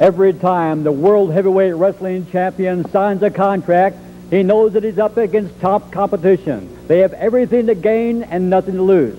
Every time the World Heavyweight Wrestling Champion signs a contract, he knows that he's up against top competition. They have everything to gain and nothing to lose.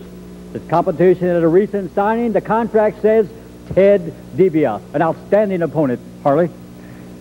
This competition at a recent signing, the contract says Ted DiBiase, an outstanding opponent. Harley?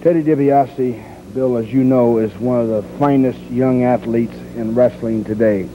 Teddy DiBiase, Bill, as you know, is one of the finest young athletes in wrestling today.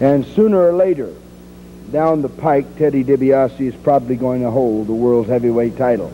And sooner or later, down the pike, Teddy DiBiase is probably going to hold the world's heavyweight title.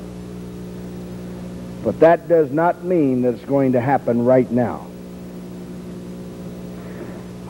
But that does not mean that it's going to happen right now.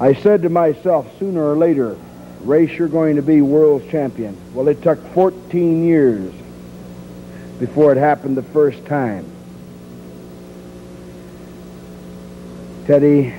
I said to myself, sooner or later, Race, you're going to be world champion. Well, it took 14 years before it happened the first time. Teddy,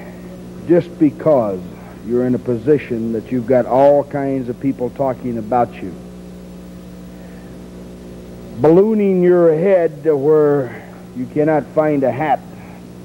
just because you're in a position that you've got all kinds of people talking about you, ballooning your head to where you cannot find a hat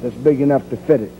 that's big enough to fit it,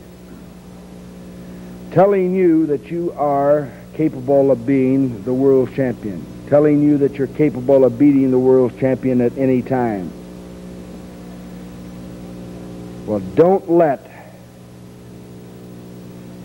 telling you that you are capable of being the world champion, telling you that you're capable of beating the world champion at any time. Well, don't let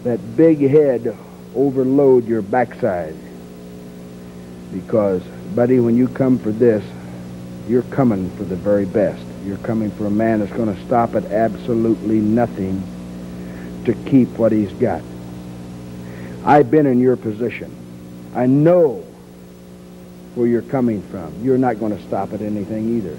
that big head overload your backside. Because, buddy, when you come for this, you're coming for the very best. You're coming for a man that's going to stop at absolutely nothing to keep what he's got. I've been in your position. I know where you're coming from. You're not going to stop at anything either.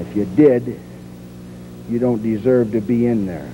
If you did, you don't deserve to be in there.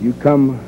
You come,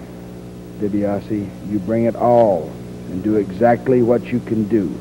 DiBiase, you bring it all and do exactly what you can do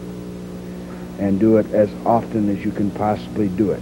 and do it as often as you can possibly do it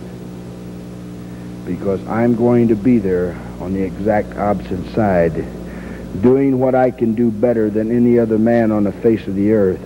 because I'm going to be there on the exact opposite side doing what I can do better than any other man on the face of the earth.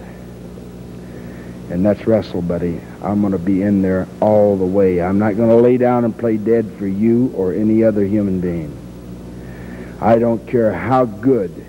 And that's wrestle, buddy. I'm going to be in there all the way. I'm not going to lay down and play dead for you or any other human being. I don't care how good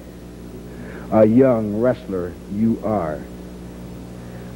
a young wrestler you are.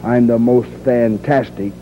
I'm the most fantastic,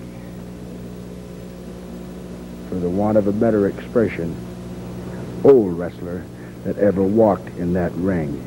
for the want of a better expression, old wrestler that ever walked in that ring.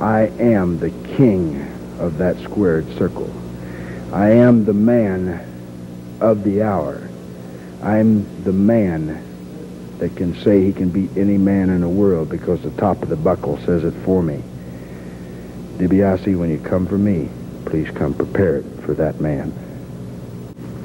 I am the king of that squared circle. I am the man of the hour. I'm the man that can say he can beat any man in the world because the top of the buckle says it for me. DiBiase, when you come for me, please come prepared for that man.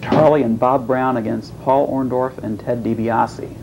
Harley and Bob Brown against Paul Orndorff and Ted DiBiase.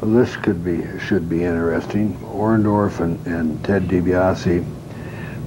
Well, this could be should be interesting. Orndorff and, and Ted DiBiase.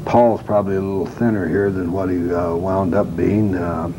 Paul's probably a little thinner here than what he uh, wound up being, uh,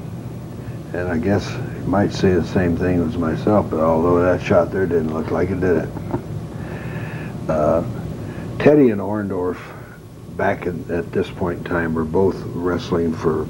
and I guess he might say the same thing as myself. But although that shot there didn't look like it, did it? Uh, Teddy and Orndorff, back in, at this point in time, were both wrestling for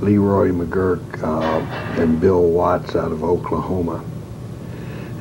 Leroy McGuirk uh, and Bill Watts out of Oklahoma.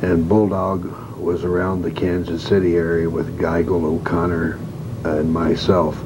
And Bulldog was around the Kansas City area with Geigel, O'Connor, and myself.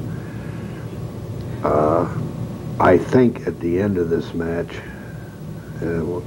Uh, I think at the end of this match, uh,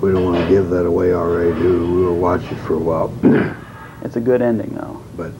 we don't want to give that away already, do we? Will watch it for a while. it's a good ending, though. But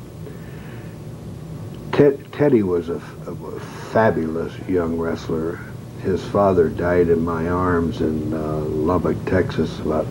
Teddy was a, a, fabulous young wrestler. His father died in my arms in uh, Lubbock, Texas, about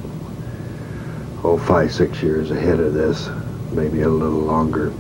oh, five, six years ahead of this, maybe a little longer.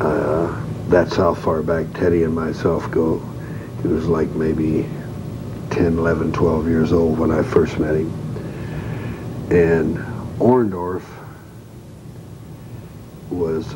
Uh, that's how far back Teddy and myself go. He was like maybe 10, 11, 12 years old when I first met him. And Orndorff was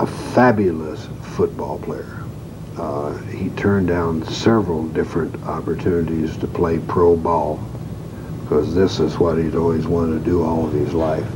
a fabulous football player. Uh, he turned down several different opportunities to play pro ball because this is what he'd always wanted to do all of his life.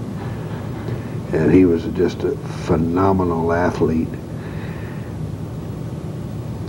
And he was just a phenomenal athlete.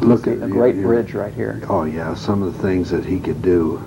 Look at the great bridge right here. Oh yeah, some of the things that he could do,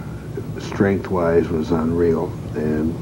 strength-wise, was unreal, and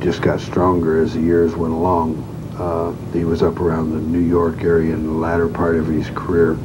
just got stronger as the years went along. Uh, he was up around the New York area in the latter part of his career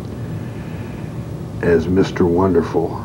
as Mr. Wonderful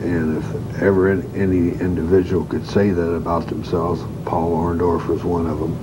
And if ever any individual could say that about themselves, Paul Orndorff was one of them.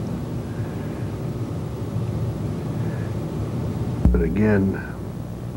But again,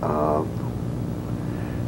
uh,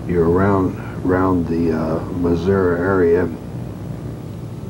you're around around the uh, Missouri area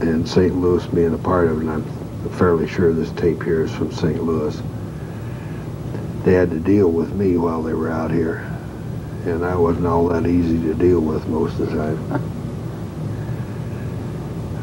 and St. Louis being a part of it, fairly sure this tape here is from St. Louis. They had to deal with me while they were out here, and I wasn't all that easy to deal with most of the time.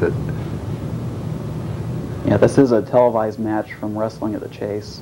but, Yeah, this is a televised match from Wrestling at the Chase.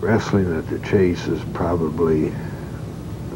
Wrestling at the Chase is probably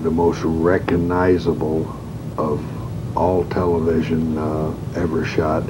the most recognizable of all television uh, ever shot.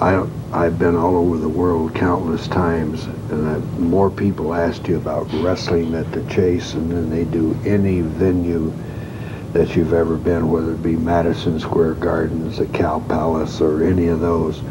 I, I've been all over the world countless times, and I, more people ask you about wrestling at the Chase than they do any venue that you've ever been, whether it be Madison Square Gardens, the Cow Palace, or any of those.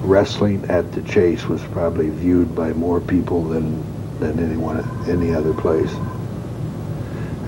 Wrestling at the Chase was probably viewed by more people than than anyone any other place.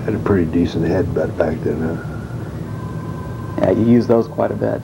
Had a pretty decent headbutt back then. Huh? Yeah, you use those quite a bit.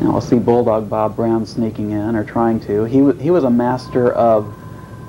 Now we'll see Bulldog Bob Brown sneaking in, or trying to. He, w- he was a master of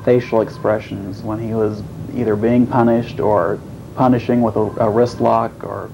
facial expressions when he was either being punished or punishing with a, a wrist lock or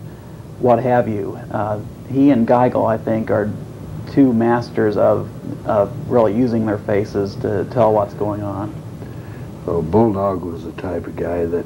what have you. Uh, he and Geigel, I think, are two masters of, of really using their faces to tell what's going on. Well, Bulldog was the type of guy that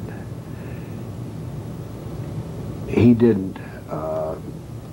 he didn't.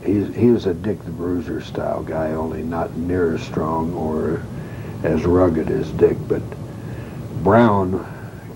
He, was a Dick the Bruiser style guy, only not near as strong or as rugged as Dick. But Brown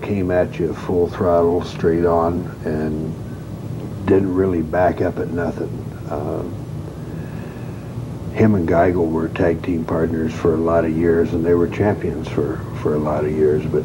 came at you full throttle, straight on, and didn't really back up at nothing. Uh, him and Geigel were tag team partners for a lot of years, and they were champions for, for a lot of years. But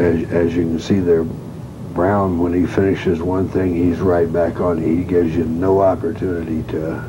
as, as you can see there, Brown, when he finishes one thing, he's right back on. He gives you no opportunity to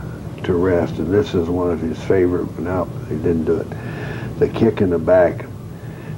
to rest, and this is one of his favorite. No, he didn't do it. The kick in the back,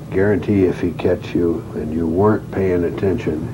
guarantee if he catch you and you weren't paying attention,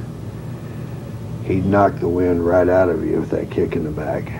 he'd knock the wind right out of you with that kick in the back.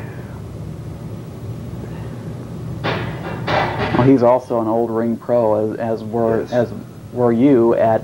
Well, he's also an old ring pro, as, as were Yes. as were you at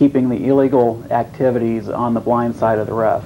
keeping the illegal activities on the blind side of the ref.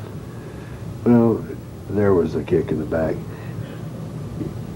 Well, there was a kick in the back.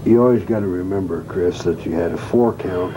You always got to remember, Chris, that you had a four count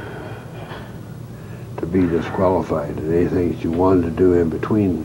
to be disqualified, and anything that you wanted to do in between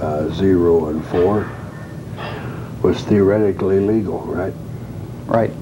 uh, zero and four was theoretically legal, right? Right.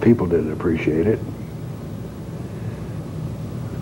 People didn't appreciate it.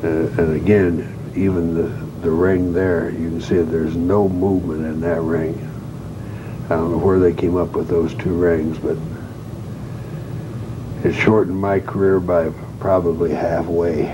Uh, and again, even the, the ring there, you can see that there's no movement in that ring. I don't know where they came up with those two rings, but it shortened my career by probably halfway.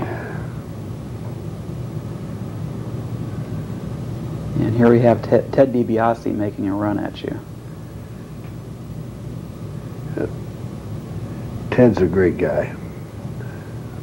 And here we have Ted, Ted DiBiase making a run at you. Ted's a great guy.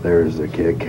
There's the kick.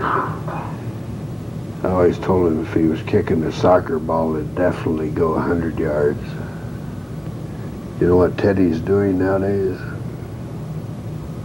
I always told him if he was kicking a soccer ball, it'd definitely go 100 yards. You know what Teddy's doing nowadays?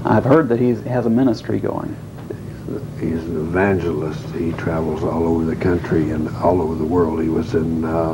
I've heard that he has a ministry going. He's an evangelist. He travels all over the country and all over the world. He was in, uh,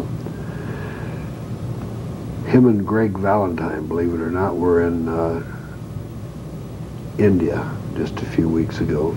him and Greg Valentine, believe it or not, were in uh, India just a few weeks ago.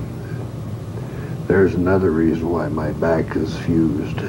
There's another reason why my back is fused.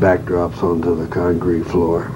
Back drops onto the concrete floor.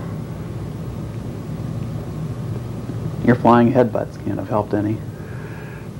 Your flying headbutts can't have helped any.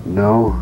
No,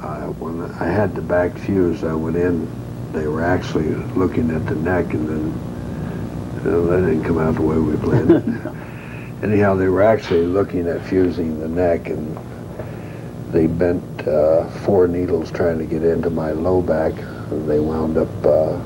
I, when I had the back fused, I went in. They were actually looking at the neck, and then you know, that didn't come out the way we planned it. Anyhow, they were actually looking at fusing the neck, and they bent uh, four needles trying to get into my low back, and they wound up uh,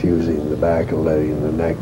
fusing the back and letting the neck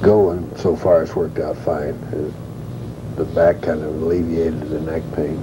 go, and so far it's worked out fine. The back kind of alleviated the neck pain.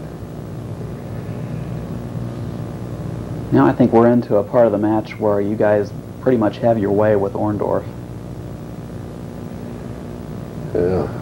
Now I think we're into a part of the match where you guys pretty much have your way with Orndorff. Yeah.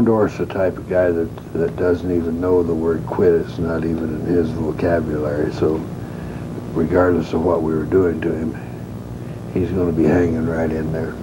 Orndorff's the type of guy that, that doesn't even know the word quit. It's not even in his vocabulary. So regardless of what we were doing to him, he's going to be hanging right in there.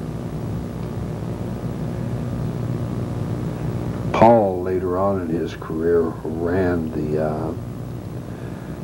Paul, later on in his career, ran the uh,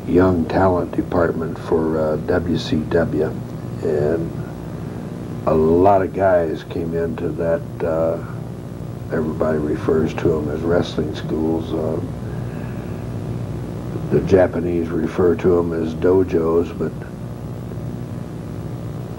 young talent department for uh, WCW, and a lot of guys came into that. Uh, everybody refers to them as wrestling schools. Uh, the Japanese refer to them as dojos, but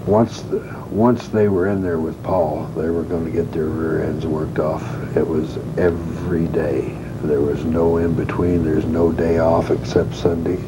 once the, once they were in there with Paul, they were going to get their rear ends worked off. It was every day. There was no in between. There's no day off except Sunday.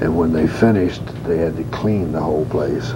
And when they finished, they had to clean the whole place.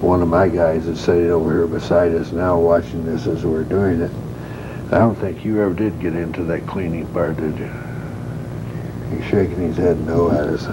One of my guys is sitting over here beside us now watching this as we're doing it. I don't think you ever did get into that cleaning part, did you? He's shaking his head no at us.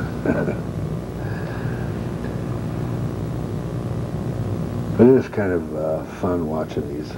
but it is kind of uh, fun watching these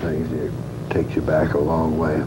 things. It takes you back a long way.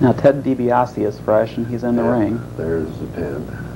Now Ted DiBiase is fresh and he's in the Yeah, ring. There's the pin.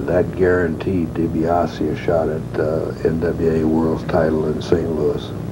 That guaranteed DiBiase a shot at uh, NWA World's title in St. Louis.